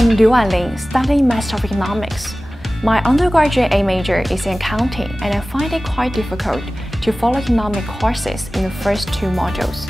I'm Lyu Wanlin, studying Master of Economics. My undergraduate A major is in accounting and I find it quite difficult to follow economic courses in the first two modules.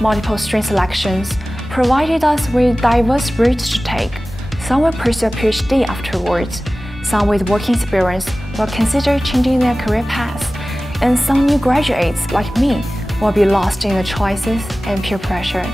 Multiple stream selections provided us with diverse routes to take. Some will pursue a PhD afterwards, some with working experience will consider changing their career paths, and some new graduates like me will be lost in the choices and peer pressure.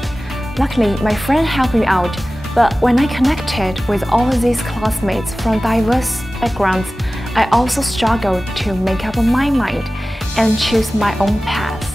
Luckily, my friend helped me out but when I connected with all these classmates from diverse backgrounds, I also struggled to make up my mind and choose my own path.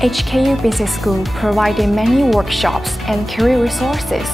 HKU Business School provided many workshops and career resources.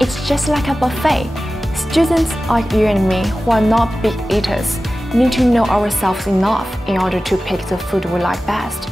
It's just like a buffet. Students like you and me who are not big eaters need to know ourselves enough in order to pick the food we like best.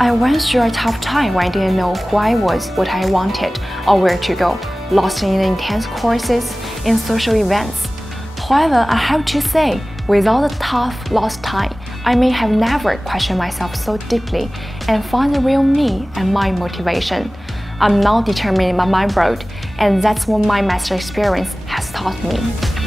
I went through a tough time when I didn't know who I was, what I wanted, or where to go, lost in intense courses and social events. However, I have to say, without the tough lost time, I may have never questioned myself so deeply and found the real me and my motivation. I'm now determined by my road, and that's what my master experience has taught me.